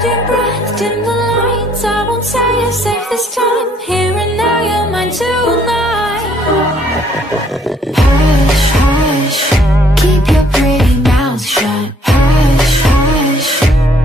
holding breath, dim the lights I won't say you're safe this time. Here and now you're mine tonight Hush, hush. Keep your pretty mouth shut. Hush, hush.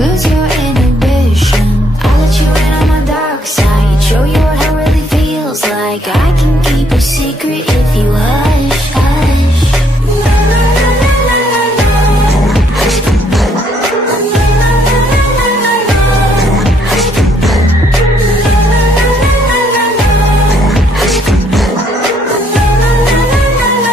Lose your inhibition. I'll let you in on my dark side. Show you what it really feels like. I can keep a secret if you hug.